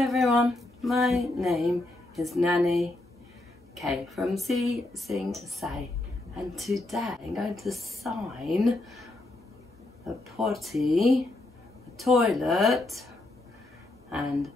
everyone, my name is Nanny K from See Sing to Say and today I'm going to sign a potty, a toilet and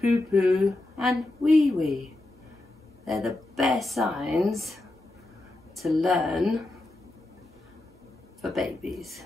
poo poo and wee wee. They're the best signs to learn for babies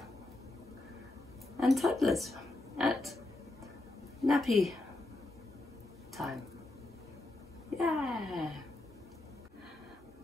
and toddlers at nappy time. Yeah.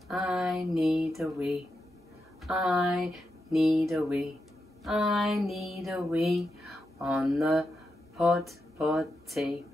I need a wee. I need a wee. I need a wee on the pot potty.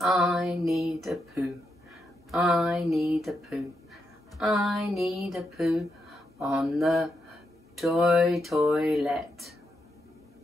I need a poo. I need a poo. I need a poo on the toy toilet.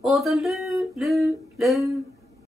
Or the loo loo loo